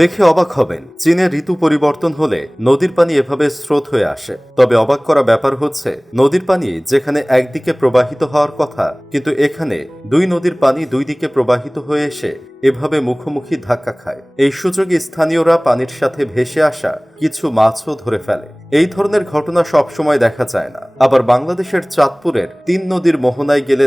দেখে অবাক হবেন। চীনে ঋতু পরিবর্তন হলে নদীর পানি এভাবে স্রোত হয়ে আসে। তবে অবাক করা ব্যাপার হচ্ছে, নদীর পানি যেখানে একদিকে প্রবাহিত হওয়ার কথা, কিন্তু এখানে দুই নদীর পানি দুই দিকে প্রবাহিত হয়ে এসে এভাবে মুখোমুখি ধাক্কা খায়। এই সুযোগে স্থানীয়রা পানির সাথে ভেসে আসা কিছু মাছও ধরে ফেলে। এই ধরনের ঘটনা সবসময় দেখা যায় না। আবার বাংলাদেশের চাঁদপুরের তিন নদীর মোহনায় গেলে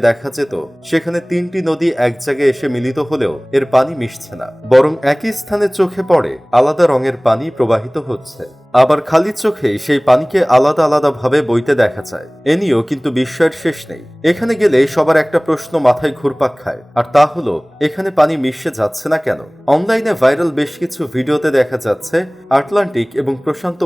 দেখা যেত, সেখানে তিনটি নদী এক জায়গায় এসে মিলিত হলেও এর পানি মিশছে না। বরং একই স্থানে চোখে পড়ে আলাদা রঙের পানি প্রবাহিত হচ্ছে। আবার খালি চোখে সেই পানিকে আলাদা আলাদা ভাবে বইতে দেখা যায়। এ নিয়েও কিন্তু বিস্ময়ের শেষ নেই। এখানে গেলে সবার একটা প্রশ্ন মাথায় ঘুরপাক খায়। আর তা হলো, এখানে পানি মিশে যাচ্ছে না কেন? অনলাইনে ভাইরাল বেশ কিছু ভিডিওতে দেখা যাচ্ছে, আটলান্টিক এবং প্রশান্ত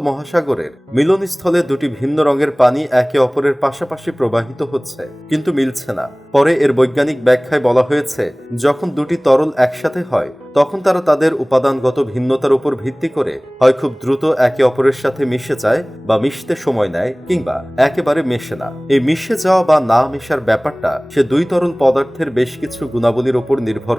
মহাসাগরের মিলনস্থলে দুটি ভিন্ন রঙের পানি একে অপরের পাশাপাশি প্রবাহিত হচ্ছে, কিন্তু মিলছে না। পরে এর বৈজ্ঞানিক ব্যাখ্যায় বলা হয়েছে, যখন দুটি তরল একসাথে হয় তখন তারা তাদের উপাদানগত ভিন্নতার উপর ভিত্তি করে হয় খুব দ্রুত একে অপরের সাথে মিশে যায় বা মিশতে সময় নেয় কিংবা একেবারে মেশে না। এই মিশে যাওয়া বা না মেশার ব্যাপারটা সে দুই তরল পদার্থের বেশ কিছু গুণাবলীর উপর নির্ভর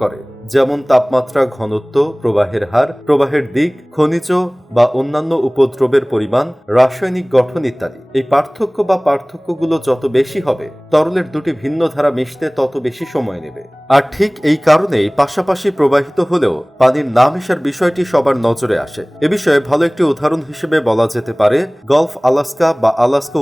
করে, যেমন তাপমাত্রা, ঘনত্ব, প্রবাহের হার, প্রবাহের দিক, খনিজ বা অন্যান্য উপদ্রবের পরিমাণ, রাসায়নিক গঠন ইত্যাদি। এই পার্থক্য বা পার্থক্যগুলো যত বেশি হবে, তরলের দুটি ভিন্ন ধারা মিশতে তত বেশি সময় নেবে। আর ঠিক এই কারণেই পাশাপাশি প্রবাহিত হলেও পানির না মেশার বিষয়টি সবার নজরে আসে। এ বিষয়ে ভালো একটি উদাহরণ হিসেবে বলা যেতে পারে গলফ আলাস্কা বা আলাস্কা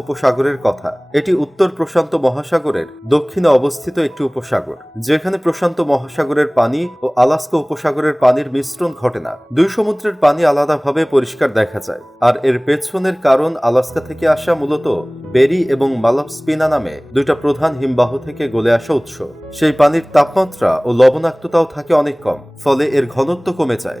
উপসাগরের কথা। এটি উত্তর প্রশান্ত মহাসাগরের, দক্ষিণে অবস্থিত একটি উপসাগর, যেখানে প্রশান্ত মহাসাগরের পানি ও আলাস্কা উপসাগরের পানির মিশ্রণ ঘটে না। দুই সমুদ্রের পানি আলাদাভাবে পরিষ্কার দেখা যায়, আর এর পেছনের কারণ আলাস্কা থেকে আসা মূলত বেরি এবং মালাপস্পিনা নামে দুইটা প্রধান হিমবাহ থেকে গলে আসা উৎস। সেই পানির তাপমাত্রা ও লবণাক্ততাও থাকে অনেক কম ফলে এর ঘনত্ব কমে যায়।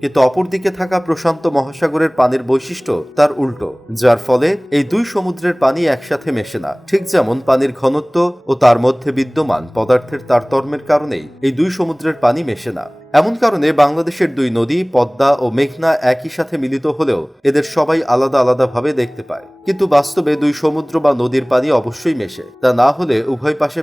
কিন্তু অপরদিকে থাকা প্রশান্ত মহাসাগরের পানির বৈশিষ্ট্য তার উল্টো, যার ফলে এই দুই সমুদ্রের পানি একসাথে মেশে না। ঠিক যেমন পানির ঘনত্ব ও তার মধ্যে বিদ্যমান পদার্থের তারতম্যের কারণেই এই দুই সমুদ্রের পানি মেশে না। এমন কারণে বাংলাদেশের দুই নদী, পদ্মা ও মেঘনা একই সাথে মিলিত হলেও এদের সবাই আলাদা আলাদাভাবে দেখতে পায়। কিন্তু বাস্তবে দুই সমুদ্র বা নদীর পানি অবশ্যই মেশে, তা না হলে উভয় পাশে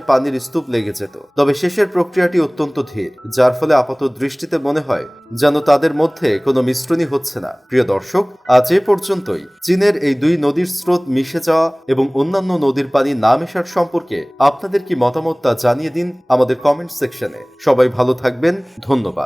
পানির স্তূপ লেগে যেত। তবে শেষের প্রক্রিয়াটি অত্যন্ত ধীর, যার ফলে আপাত দৃষ্টিতে মনে হয় যেন তাদের মধ্যে কোনো মিশ্রণই হচ্ছে না। প্রিয় দর্শক, আজ এ পর্যন্তই। চীনের এই দুই নদীর স্রোত মিশে যাওয়া এবং অন্যান্য নদীর পানি না মেশার সম্পর্কে আপনাদের কি মতামত তা জানিয়ে দিন আমাদের কমেন্ট সেকশনে। সবাই ভালো থাকবেন, ধন্যবাদ।